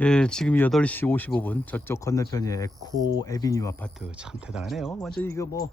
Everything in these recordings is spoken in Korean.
예, 지금 8시 55분 저쪽 건너편에 에코 에비뉴 아파트 참 대단하네요. 완전 이거 뭐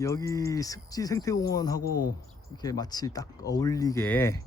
여기 습지 생태공원하고 이렇게 마치 딱 어울리게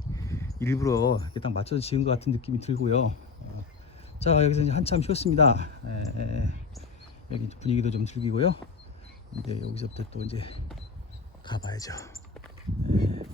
일부러 이렇게 딱 맞춰서 지은 것 같은 느낌이 들고요. 어, 자 여기서 이제 한참 쉬었습니다. 에, 에, 여기 분위기도 좀 즐기고요. 이제 여기서부터 또 이제 가봐야죠. 에.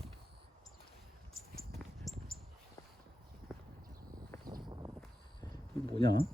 이게 뭐냐?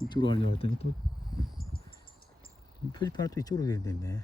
이쪽으로 가려고 했더니 또 표지판은 또 이쪽으로 되어 있네.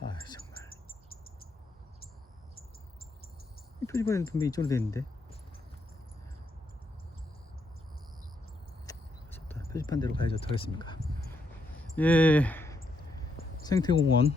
아 정말. 이 표지판은 분명히 이쪽으로 되어 있는데. 무섭다. 표지판대로 가야지 어떡하겠습니까? 예, 생태공원.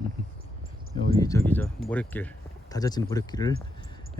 음, 여기 저기 저 모래길, 다져진 모래길을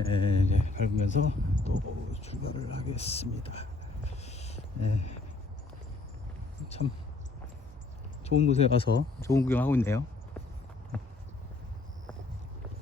예, 이제 밟으면서 또 출발을 하겠습니다. 예, 참 좋은 곳에 와서 좋은 구경하고 있네요.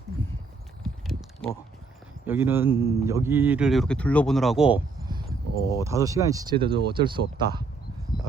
음, 뭐 여기는 여기를 이렇게 둘러보느라고 어, 다소 시간이 지체돼도 어쩔 수 없다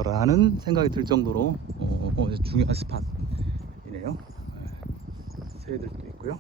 라는 생각이 들 정도로 어, 어, 중요한 스팟이네요. 예, 새들도 있고요.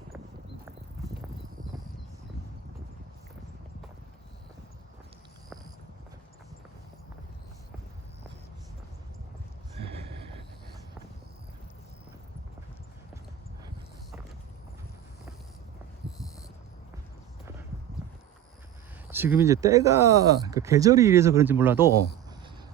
지금 이제 때가 그 계절이 이래서 그런지 몰라도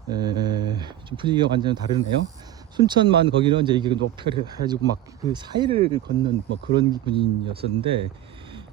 에, 좀 분위기가 완전 다르네요. 순천만 거기는 이제 이게 높이가 해가지고 막 그 사이를 걷는 뭐 그런 기분이었었는데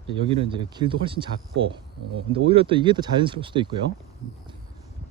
여기는 이제 길도 훨씬 작고 어, 근데 오히려 또 이게 더 자연스러울 수도 있고요.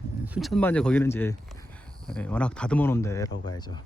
에, 순천만 이제 거기는 이제 에, 워낙 다듬어 놓은 데라고 봐야죠.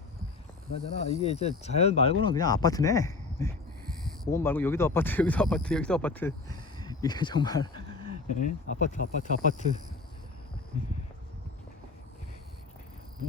그나저나 이게 이제 자연 말고는 그냥 아파트네. 네. 그건 말고 여기도 아파트, 여기도 아파트, 여기도 아파트. 이게 정말 예, 아파트 아파트 아파트.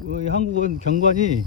어, 이 한국은 경관이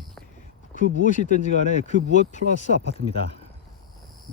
그 무엇이 있든지 간에 그 무엇 플러스 아파트입니다.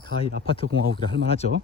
가히 아파트 공화국이라 할 만하죠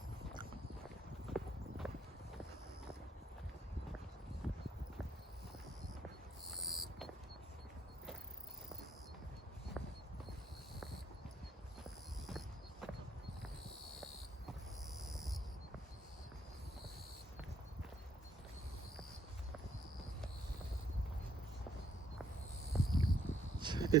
새,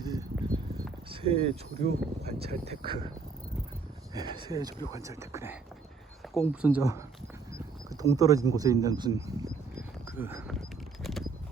새 조류 관찰 테크. 네, 새 조류 관찰 테크네. 꼭 무슨 저, 그 동떨어진 곳에 있는 무슨 그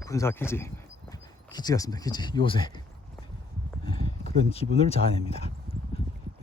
군사 기지, 기지 같습니다. 기지, 요새. 네, 그런 기분을 자아냅니다.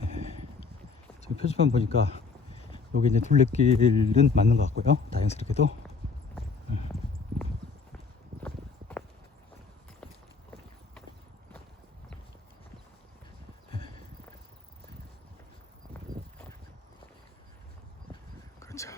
네, 지금 표지판 보니까 여기 이제 둘레길은 맞는 것 같고요. 다행스럽게도. 그렇죠.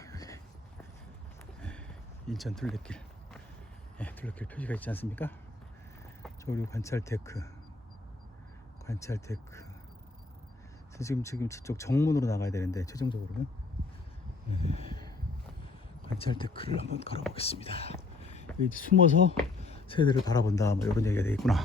여기 인천 둘레길. 예, 둘레길 표시가 있지 않습니까? 조류 관찰 테크. 관찰 테크. 그래서 지금 지금 저쪽 정문으로 나가야 되는데 최종적으로는 예, 관찰 테크를 한번 걸어보겠습니다. 이제 숨어서 새들을 바라본다. 뭐 이런 얘기가 되겠구나.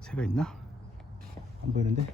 새가 있나? 안 보이는데?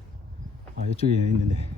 아 이쪽에 있는데.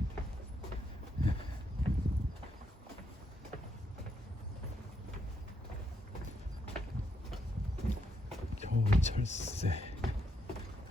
겨울철새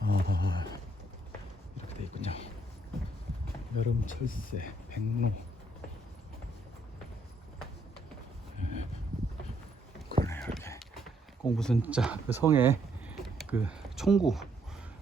아 이렇게 돼 있군요 여름 철새 백로 예, 꼭 무슨 자그 성에 그 총구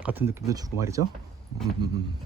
같은 느낌도 주고 말이죠. 음.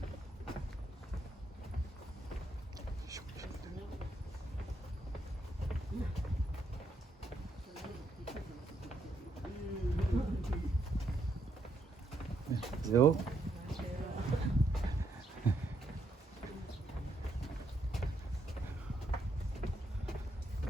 네, 안녕하세요.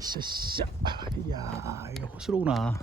샤샤. 이야 이게 호수로구나.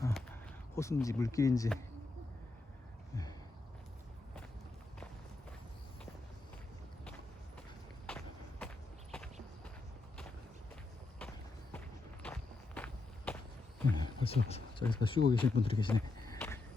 호수인지 물길인지. 네, 벌써 저기서 쉬고 계신 분들이 계시네.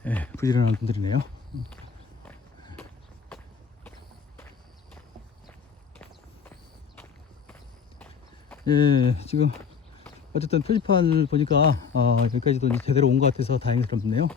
예, 부지런한 분들이네요. 예, 지금 어쨌든 표지판을 보니까 아, 여기까지도 제대로 온 것 같아서 다행스럽네요.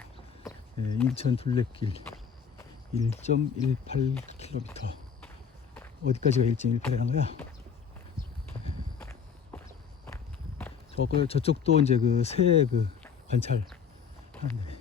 예, 인천 둘레길 1.18km 어디까지가 1.18이란 거야? 저거 저쪽도 이제 그 새그 관찰 하는데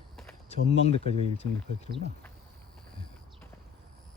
전망대까지가 1.18km구나.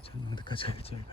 전망대까지가 1.18km.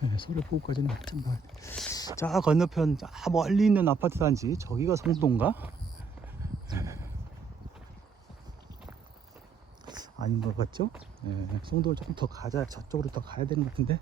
네, 소래 포구까지는 한참 가야 돼. 자 건너편 저 멀리 있는 아파트 단지 저기가 성동가? 아닌 것 같죠? 예, 성동을 조금 더 가자 저쪽으로 더 가야 되는 것 같은데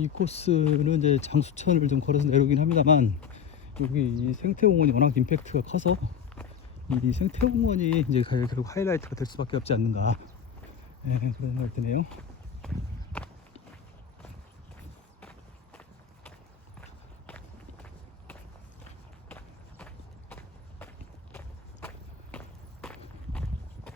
이 코스는 이제 장수천을 좀 걸어서 내려오긴 합니다만 여기 이 생태공원이 워낙 임팩트가 커서 이 생태공원이 이제 결국 하이라이트가 될 수밖에 없지 않는가 예, 그런 생각이 드네요.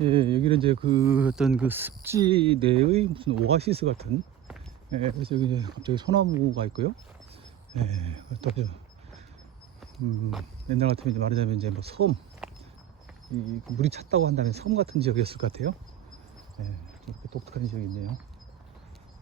예, 여기는 이제 그 어떤 그 습지 내의 무슨 오아시스 같은 예, 그래서 여기 이제 갑자기 소나무가 있고요. 예, 또 음, 옛날 같으면 이제 말하자면 이제 뭐 섬, 이 물이 찼다고 한다면 섬 같은 지역이었을 것 같아요. 예, 이렇게 독특한 지역이 있네요.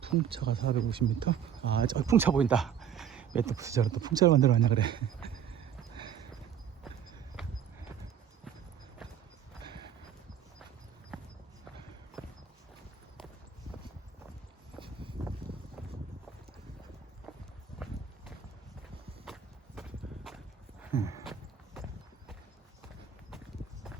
풍차가 450m. 아, 저 풍차 보인다. 왜또 저런 또 풍차를 만들어 놨냐 그래.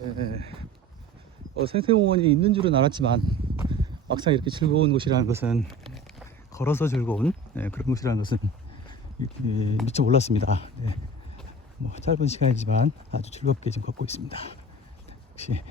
예, 어, 생태공원이 있는 줄은 알았지만 막상 이렇게 즐거운 곳이라는 것은 걸어서 즐거운 예, 그런 곳이라는 것은 미처 몰랐습니다. 예, 뭐 짧은 시간이지만 아주 즐겁게 지금 걷고 있습니다. 역시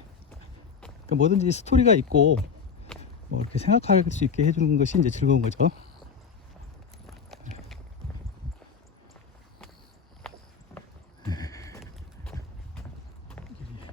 그러니까 뭐든지 스토리가 있고 뭐 이렇게 생각할 수 있게 해주는 것이 이제 즐거운 거죠.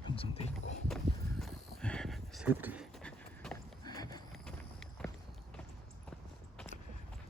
형성돼 있고 예, 새들이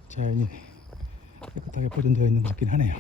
자연이 깨끗하게 보존되어 있는 것 같긴 하네요.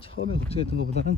처음에 걱정했던 것보다는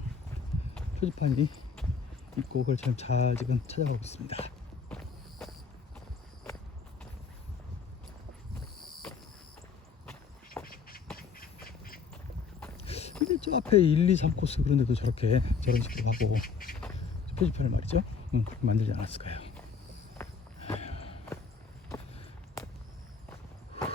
표지판이 있고 그걸 참잘 지금 찾아가고 있습니다. 근데 저 앞에 1, 2, 3 코스 그런 데도 저렇게 저런 식으로 하고 저 표지판을 말이죠. 음, 그렇게 만들지 않았을까요?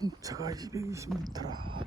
풍차가 220m라.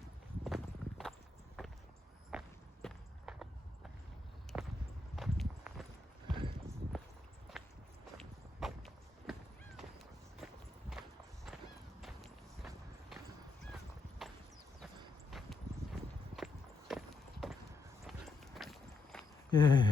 예.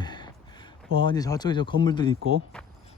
와, 이제 저쪽에 저 건물들이 있고,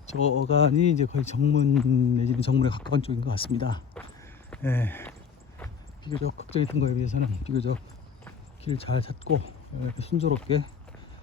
저 어간이 이제 거의 정문 내지는 정문에 가까운 쪽인 것 같습니다. 예. 비교적 걱정했던 거에 비해서는 비교적 길 잘 찾고 예, 순조롭게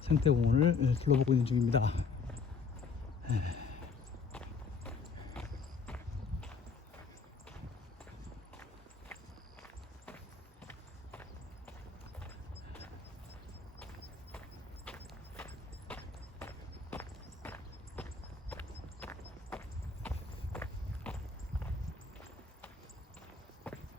생태공원을 예, 둘러보고 있는 중입니다.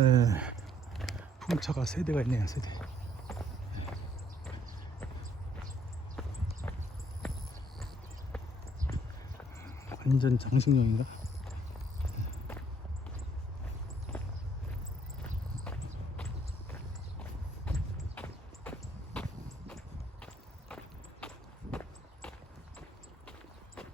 예. 풍차가 세 대가 있네요, 세 대. 완전 장식용인가?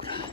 Kur'an.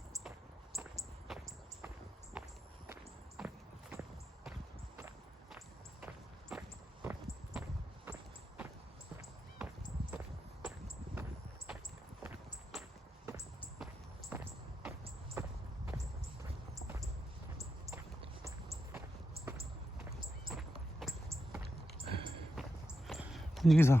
분위기상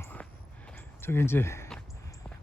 저게 이제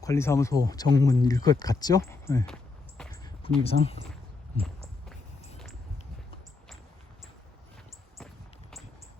관리사무소 정문일 것 같죠? 네. 분위기상 음.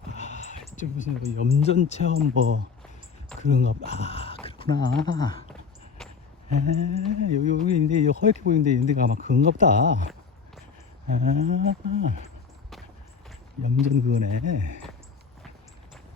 아, 이쪽 무슨 그 염전 체험 뭐 그런가 보- 아 그렇구나 에 여기 여기 있는데 허옇게 보이는데 있는 데가 아마 그건가 보다 아 염전 그거네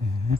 예.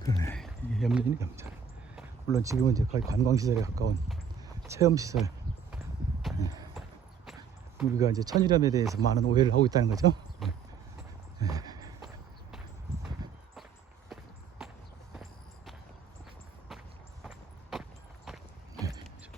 그래 이게 염전이 염전 물론 지금은 이제 거의 관광시설에 가까운 체험시설 예. 우리가 이제 천일염에 대해서 많은 오해를 하고 있다는 거죠 예. 예.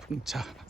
풍차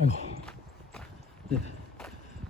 아이고 예.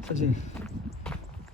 사실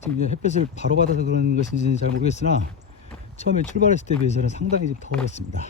지금 이제 햇볕을 바로 받아서 그런 것인지는 잘 모르겠으나 처음에 출발했을 때 비해서는 상당히 좀 더워졌습니다.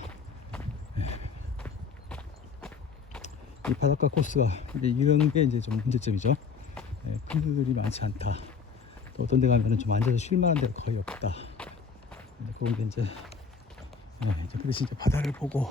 예. 이 바닷가 코스가 이런 게 이제 좀 문제점이죠. 예, 큰들이 많지 않다. 또 어떤 데 가면은 좀 앉아서 쉴 만한 데가 거의 없다. 근데 그런데 이제, 예, 이제 그 대신 이제 바다를 보고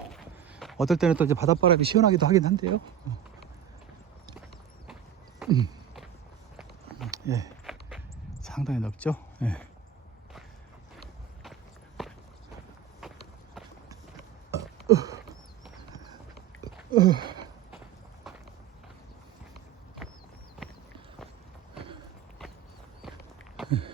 어떨 때는 또 이제 바닷바람이 시원하기도 하긴 한데요. 예, 상당히 넓죠. 예.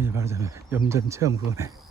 이제 말하자면 염전 체험 그거네.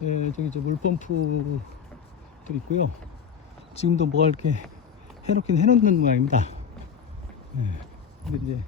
예, 저기 이제 물펌프도 있고요. 지금도 뭐가 이렇게 해놓긴 해놓는 모양입니다. 예, 근데 이제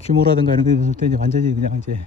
규모라든가 이런 게 봤을 때 이제 완전히 그냥 이제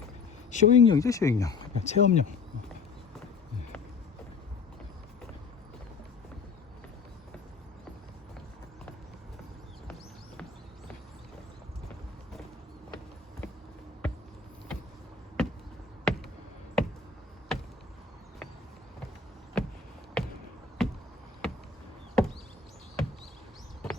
쇼잉용이죠, 쇼잉용. 그러니까 체험용.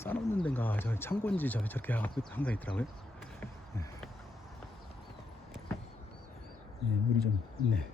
싸놓는 데인가 저 창고인지 저기 저렇게 항상 있더라고요. 예. 예, 물이 좀 있네.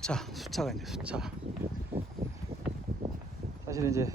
자, 숫자, 숫자가 있네, 숫자. 사실은 이제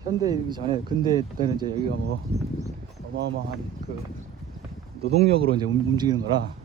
현대에 이르기 전에 근대 때는 이제 여기가 뭐 어마어마한 그 노동력으로 이제 움- 움직이는 거라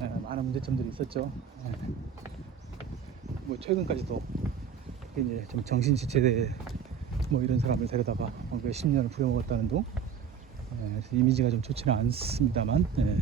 예, 많은 문제점들이 있었죠. 예. 뭐 최근까지도 이제 좀 정신 지체대 뭐 이런 사람을 데려다가 뭐 몇십 년을 부려먹었다는 둥 예, 이미지가 좀 좋지는 않습니다만 예.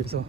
여기서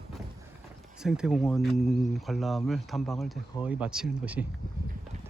생태공원 관람을 탐방을 거의 마치는 것이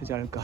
되지 않을까.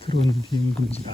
들어오는 비행 금지다.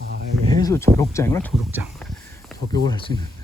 아, 여기 해수 조력장이구나, 조력장. 조격을 할 수 있는.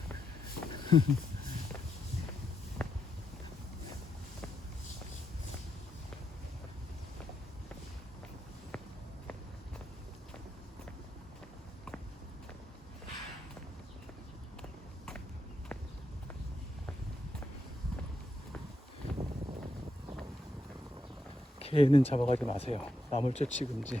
개는 잡아가지 마세요. 나물 쫓치 금지.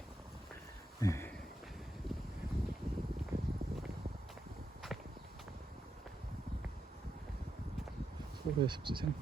소래 습지 생태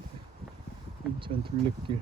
인천 둘레길.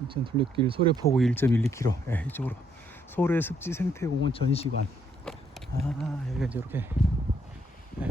인천 둘레길 소래포구 1.12km 예, 이쪽으로. 소래 습지 생태공원 전시관. 아 여기가 이제 이렇게. 예.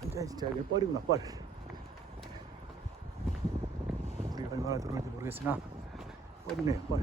근데 진짜 이게 뻘이구나 뻘. 물이 얼마나 들어오는지 모르겠으나 뻘이네요 뻘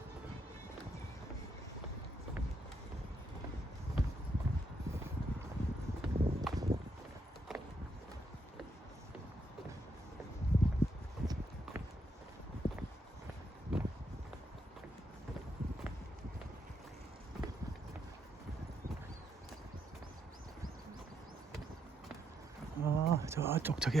저쪽 저기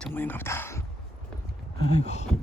정문인가 보다. 아이고.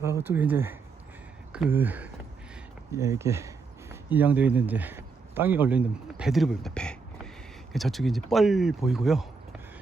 저쪽에 이제 그 예, 이렇게 인양되어 있는 이제 땅에 걸려 있는 배들이 보입니다. 배. 저쪽에 이제 뻘 보이고요.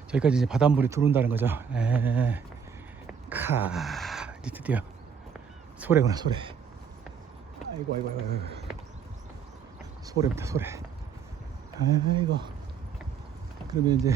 저기까지 이제 바닷물이 들어온다는 거죠. 에, 카 이제 드디어 소래구나 소래. 아이고 아이고 아이고. 아이고. 소래입니다 소래. 아이고. 그러면 이제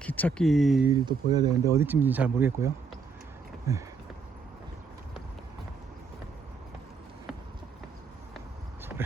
기찻길도 보여야 되는데 어디쯤인지 잘 모르겠고요.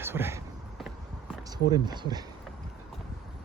소래 소래 소래입니다 소래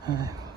아이고.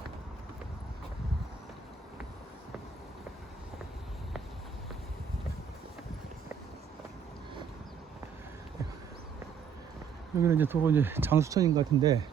여기는 이제 도로 이제 장수천인 것 같은데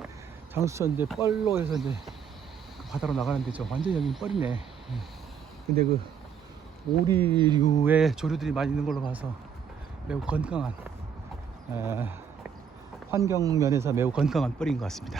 장수천 이제 뻘로 해서 이제 그 바다로 나가는데 저 완전 여기 뻘이네 예. 근데 그 오리류의 조류들이 많이 있는 걸로 봐서 매우 건강한 에, 환경 면에서 매우 건강한 뻘인 것 같습니다.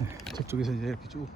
예. 저쪽에서 이제 이렇게 쭉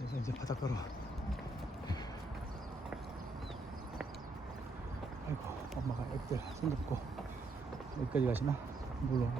해서 이제 바닷가로 아이고 엄마가 애들 손잡고 여기까지 가시나? 물론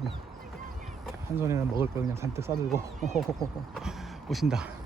한 손에는 먹을 거 그냥 잔뜩 싸들고 오신다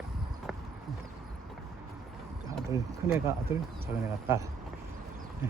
아들 큰애가 아들 작은애가 딸. 네.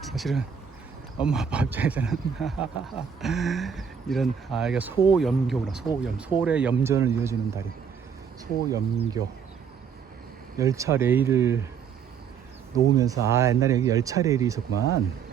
사실은 엄마 아빠 입장에서는 이런 아 이게 소염교구나. 소염 소래 염전을 이어주는 다리. 소염교. 열차 레일을 놓으면서 아 옛날에 여기 열차 레일이 있었구만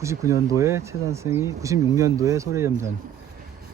99년도에 최 선생이 96년도에 소래 염전.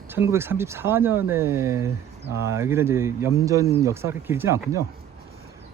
1934년에 아 여기는 이제 염전 역사가 길진 않군요.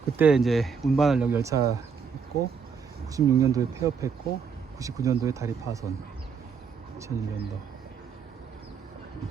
그때 이제 운반하려고 열차 있고 96년도에 폐업했고 99년도에 다리 파손. 2001년도.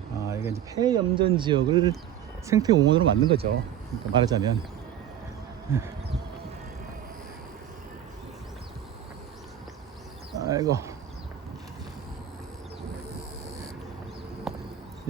아 이게 이제 폐염전 지역을 생태공원으로 만든 거죠. 그러니까 말하자면. 아이고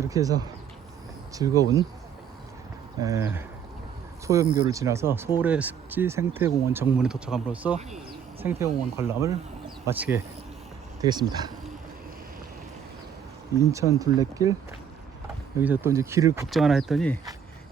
이렇게 해서 즐거운 에, 소염교를 지나서 서울의 습지 생태공원 정문에 도착함으로써 생태공원 관람을 마치게 되겠습니다. 인천 둘레길 여기서 또 이제 길을 걱정 하나 했더니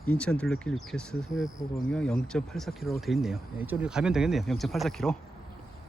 인천 둘레길 6캐스 소래포 방향 0.84km라고 돼 있네요. 예, 이쪽으로 가면 되겠네요. 0.84km.